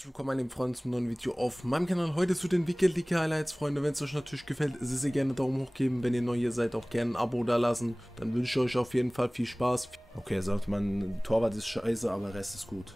herzlich willkommen meine Freunde zum neuen Video auf meinem Kanal. Heute zu den Wickel League Highlights, Freunde. Wenn es euch natürlich gefällt, sehr, sehr gerne Daumen hoch geben. Wenn ihr neu hier seid, auch gerne ein Abo da lassen. Dann wünsche ich euch auf jeden Fall viel Spaß. Okay, sagt man, Torwart ist scheiße, aber Rest ist gut.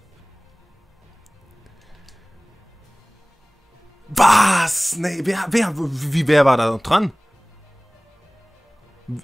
Was? Nee, wer, wer, wie, wer war da noch dran?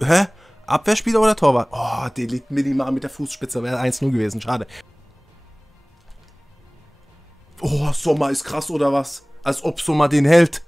Hä? Abwehrspieler oder Torwart? Oh, der liegt minimal mit der Fußspitze. Wäre 1-0 gewesen, schade. Oh, Sommer ist krass oder was? Als ob Sommer den hält.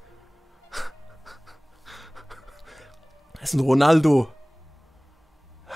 Das ist ein Ronaldo.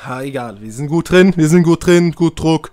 Ha, egal. Wir sind gut drin. Wir sind gut drin. Gut Druck.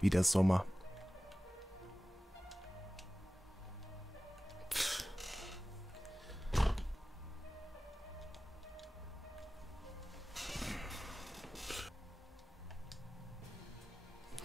Wieder Sommer.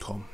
Komm.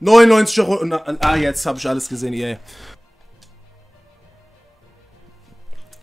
Neunundneunzig Euro. Ah, jetzt habe ich alles gesehen, ey.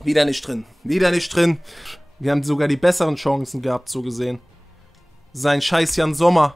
Wieder nicht drin. Wieder nicht drin. Wir haben sogar die besseren Chancen gehabt, so gesehen. Sein scheiß Jan Sommer.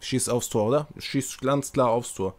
Schießt aufs Tor, oder? Schießt ganz klar aufs Tor.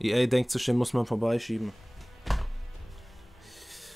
EA denkt sich, den muss man vorbeischieben.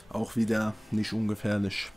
Auch wieder nicht ungefährlich.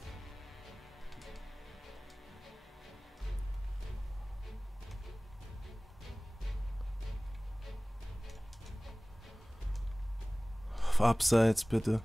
Auf Abseits bitte.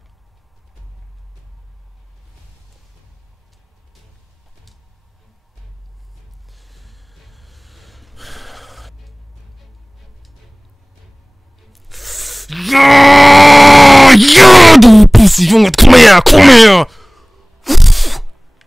Junge, komm her, komm her!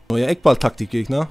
Neue Eckballtaktik, Gegner.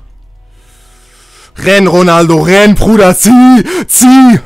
Renn, Ronaldo, renn, Bruder, zieh, zieh!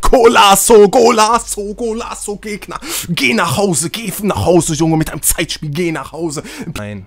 Golasso, Golasso, Golasso, Gegner. Geh nach Hause, geh nach Hause, Junge, mit einem Zeitspiel, geh nach Hause. Nein.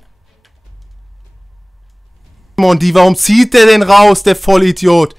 Mondi, warum zieht der denn raus, der Vollidiot?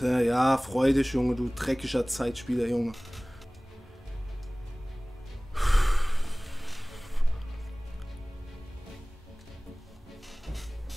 Ja, freu dich, Junge, du dreckiger Zeitspieler, Junge.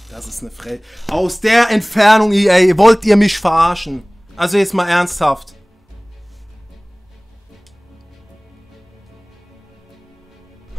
Das ist eine Fre... Aus der Entfernung, EA, wollt ihr mich verarschen? Also jetzt mal ernsthaft.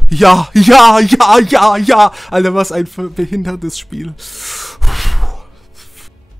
Ja, ja, ja, ja, ja. Alter, was ein behindertes Spiel.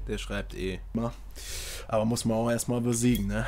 Der schreibt eh. Aber muss man auch erstmal besiegen, ne?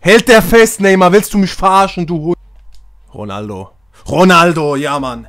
Hält der fest, Neymar. Willst du mich verarschen, du Ronaldo. Ronaldo, ja, Mann.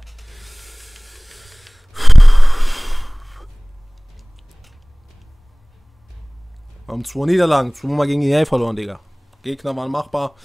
Wir haben zwei Niederlagen, zweimal gegen EA verloren, Digga. Gegner waren machbar.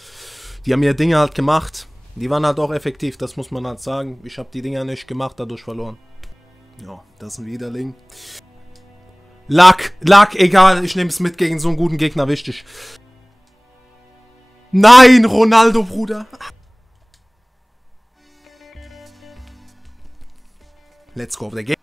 Die haben ihr Dinge halt gemacht. Die waren halt auch effektiv, das muss man halt sagen. Ich habe die Dinger nicht gemacht, dadurch verloren. Ja, das ist ein Widerling. Lack, Lack, egal, ich nehme es mit gegen so einen guten Gegner, wichtig. Nein, Ronaldo, Bruder. Let's go, der Gegner.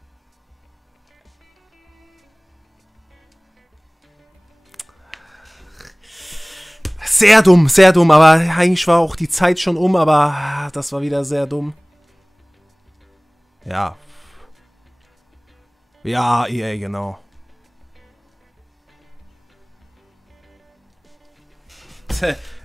Sehr dumm, sehr dumm, aber eigentlich war auch die Zeit schon um, aber das war wieder sehr dumm. Ja. Ja, EA, genau.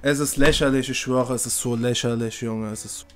Es ist lächerlich, ich schwöre, es ist so lächerlich, Junge, es ist...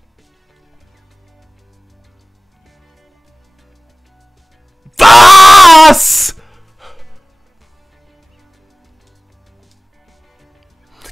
Was?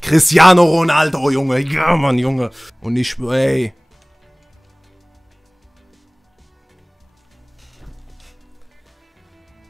Cristiano Ronaldo, Junge. Ja, Mann, Junge. Und ich, ey.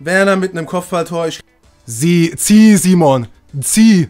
Werner mit einem Kopfballtor. Ich Sie, zieh, Simon. Zieh.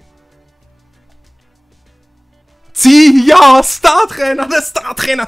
Zieh, ja, Startrainer, der Startrainer.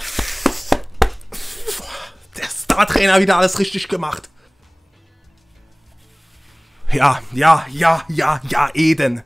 Der Startrainer wieder alles richtig gemacht. Ja, ja, ja, ja, ja, Eden.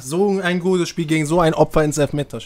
So ein gutes Spiel gegen so ein Opfer ins Elfmeter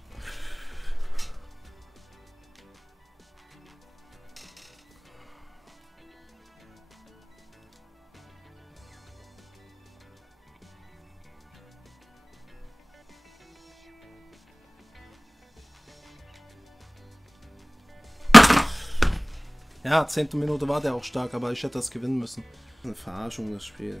Ja, zehnte Minute war der auch stark, aber ich hätte das gewinnen müssen. Eine Verarschung, das Spiel.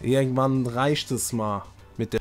Irgendwann reicht es mal mit der.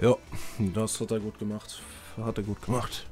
Ja, das hat er gut gemacht. Hat er gut gemacht.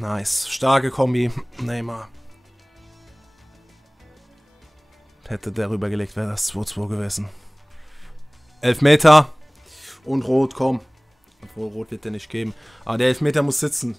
Nice. Starke Kombi. Neymar. Hätte der rübergelegt, wäre das 2-2 gewesen. Elfmeter. Und Rot, komm. Obwohl, Rot wird der nicht geben. Aber der Elfmeter muss sitzen.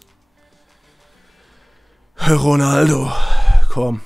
Ronaldo. Komm.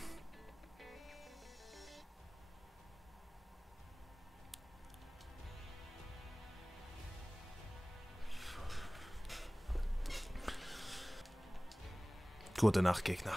Gute Nacht, Gegner.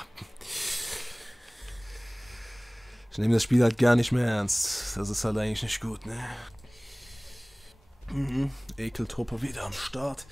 Ich nehme das Spiel halt gar nicht mehr ernst. Das ist halt eigentlich nicht gut, ne? Mhm. Ekeltruppe wieder am Start.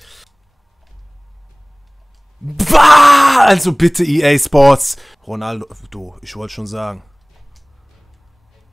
Bah! Also bitte EA Sports. Ronaldo, du, ich wollte schon sagen.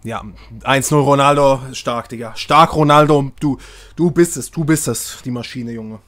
Ja, 1-0 Ronaldo, stark, Digga. Stark, Ronaldo. Du, du bist es, du bist es, die Maschine, Junge.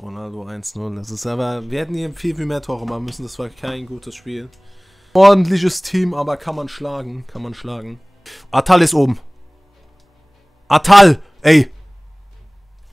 Ronaldo 1-0. Das ist aber, wir hätten hier viel, viel mehr Tore machen müssen. Das war kein gutes Spiel. Ordentliches Team, aber kann man schlagen. Kann man schlagen. Atal ist oben. Atal, ey.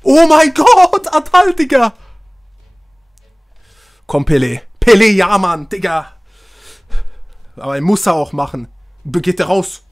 Oh mein Gott, Atal, Digga. Komm, Pele. Pele, ja, Mann, Digga. Aber er muss er auch machen. Geht der raus?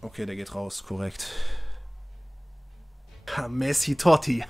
Okay, der geht raus, korrekt. Ha, Messi Totti.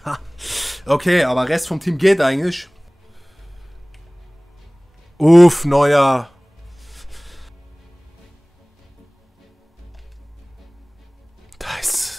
Okay, aber Rest vom Team geht eigentlich. Uff, neuer.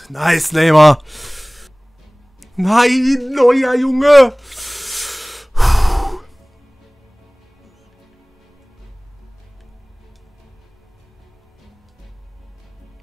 Nice, Neymar. Nein, neuer Junge.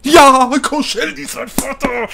Ja, Koschel, dieser Vater.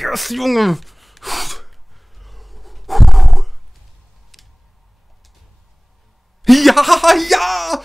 Yes, Junge. Ja, ja.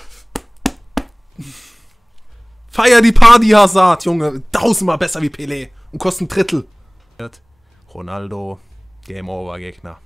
Feier die Party, Hazard, Junge. Tausendmal besser wie Pelé. Und kostet ein Drittel. Ronaldo. Game over, Gegner.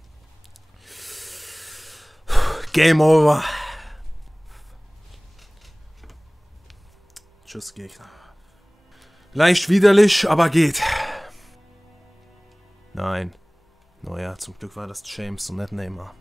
Game over. Tschüss, Gegner. Leicht widerlich, aber geht. Nein. Naja, zum Glück war das James und nicht Neymar.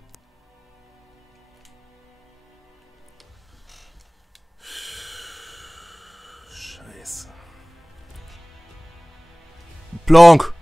Blanc.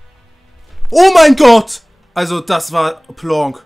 Oh mein Gott! Also, das war Blanc.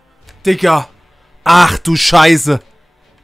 Dicker. Ach du Scheiße.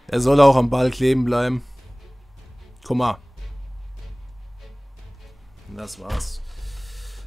Er soll auch am Ball kleben bleiben. Guck mal. Das war's.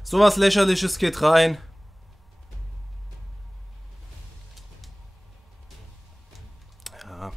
Sowas lächerliches geht rein. Ja.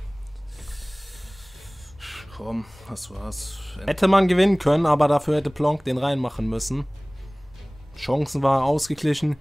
Komm, das war's. Hätte man gewinnen können, aber dafür hätte Plonk den reinmachen müssen. Chancen waren ausgeglichen.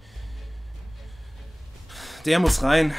Der muss rein.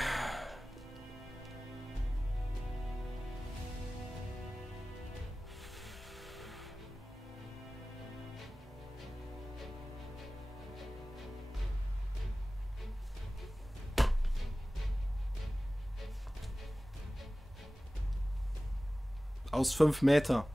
Aus 5 Meter.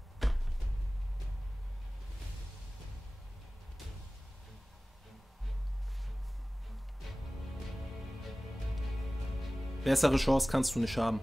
Bessere Chance kannst du nicht haben.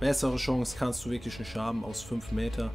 Bessere Chance kannst du wirklich nicht haben aus 5 Meter.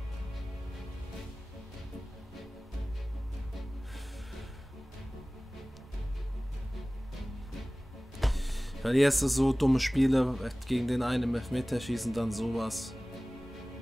Verlierst du so dumme Spiele gegen den einen im schießen, dann sowas.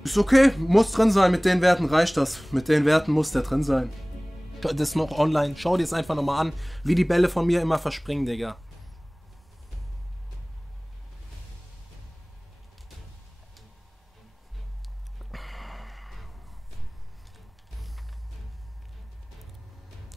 Ist okay, muss drin sein. Mit den Werten reicht das. Mit den Werten muss der drin sein. Das ist noch online. Schau dir es einfach nochmal an, wie die Bälle von mir immer verspringen, Digga.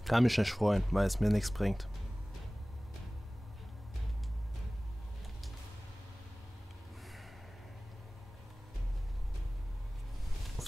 Kann mich nicht freuen, weil es mir nichts bringt.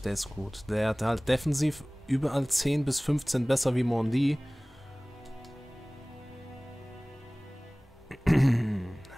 Der ist gut. Der hat halt defensiv überall 10 bis 15 besser wie Mondi.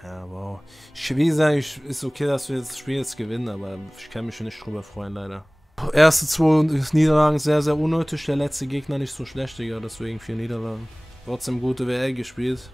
ja, wow. Wie gesagt, ist okay, dass wir das Spiel jetzt gewinnen, aber ich kann mich nicht drüber freuen, leider. Erste zwei Niederlagen sehr, sehr unnötig. Der letzte Gegner nicht so schlecht, Digga. Deswegen vier Niederlagen. Trotzdem gute WL gespielt.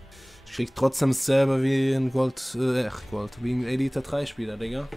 Ich krieg trotzdem selber wie ein Gold, äh, Gold, wie ein Elite 3 Spieler, Digga.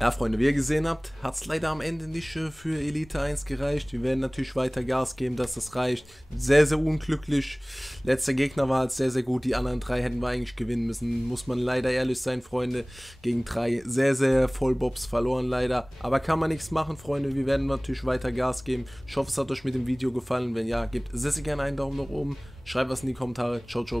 Ja, Freunde, wie ihr gesehen habt, hat es leider am Ende nicht äh, für Elite 1 gereicht. Wir werden natürlich weiter Gas geben, dass das reicht. Sehr, sehr unglücklich. Letzter Gegner war halt sehr, sehr gut. Die anderen drei hätten wir eigentlich gewinnen müssen. Muss man leider ehrlich sein, Freunde. Gegen drei sehr, sehr Vollbobs verloren leider. Aber kann man nichts machen, Freunde. Wir werden natürlich weiter Gas geben. Ich hoffe, es hat euch mit dem Video gefallen. Wenn ja, gebt sehr, sehr gerne einen Daumen nach oben. Schreibt was in die Kommentare. Ciao, ciao.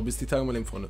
Bis die Tage, meine Freunde.